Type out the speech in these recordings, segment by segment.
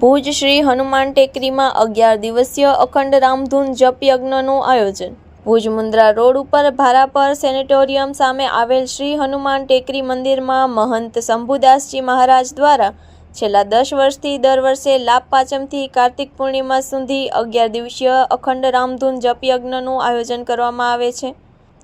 ભુજ શ્રી હનુમાન ટેકરીમાં અગિયાર દિવસીય અખંડ રામધૂન જપ યજ્ઞનું આયોજન. ભુજ મુન્દ્રા રોડ ઉપર ભારાપર સેનેટોરિયમ સામે આવેલ શ્રી હનુમાન ટેકરી મંદિરમાં મહંત શંભુદાસજી મહારાજ દ્વારા છેલ્લા દસ વર્ષથી દર વર્ષે લાભ પાંચમથી કાર્તિક પૂર્ણિમા સુધી અગિયાર દિવસીય અખંડ રામધૂન જપ યજ્ઞનું આયોજન કરવામાં આવે છે.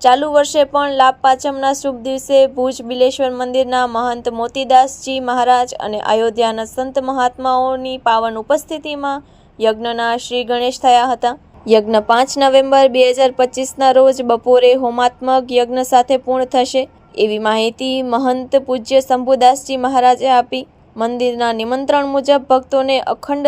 ચાલુ વર્ષે પણ લાભ પાંચમના શુભ દિવસે ભુજ બિલેશ્વર મંદિરના મહંત મોતીદાસજી મહારાજ અને અયોધ્યાના સંત મહાત્માઓની પાવન ઉપસ્થિતિમાં યજ્ઞના શ્રી ગણેશ થયા હતા. યજ્ઞ પાંચ નવેમ્બર બે હજાર પચીસના રોજ બપોરે હોમાત્મક યજ્ઞ સાથે પૂર્ણ થશે. એવી માહિતી મહંત પૂજ્ય શંભુદાસજી મહારાજે આપી. મંદિરના નિમંત્રણ મુજબ ભક્તોને અખંડ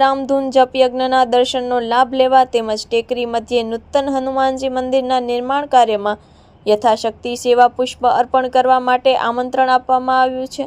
રામધૂન જપ યજ્ઞના દર્શનનો લાભ લેવા તેમજ ટેકરી મધ્યે નૂતન હનુમાનજી મંદિરના નિર્માણ કાર્યમાં યથાશક્તિ સેવા પુષ્પ અર્પણ કરવા માટે આમંત્રણ આપવામાં આવ્યું છે.